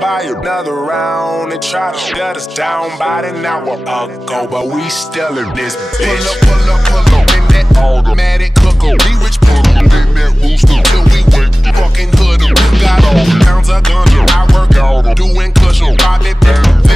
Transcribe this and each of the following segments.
buy another round and try to shut us down about an hour ago, but we still in this bitch. Pull up, pull up, pull up in that automatic cooker. We rich, pull up, in that rooster till we wake the fucking hood em. Got all pounds of guns, I work out. Doing cushion, rob it,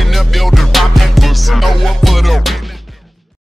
in the building, rob that pussy. Throw up for the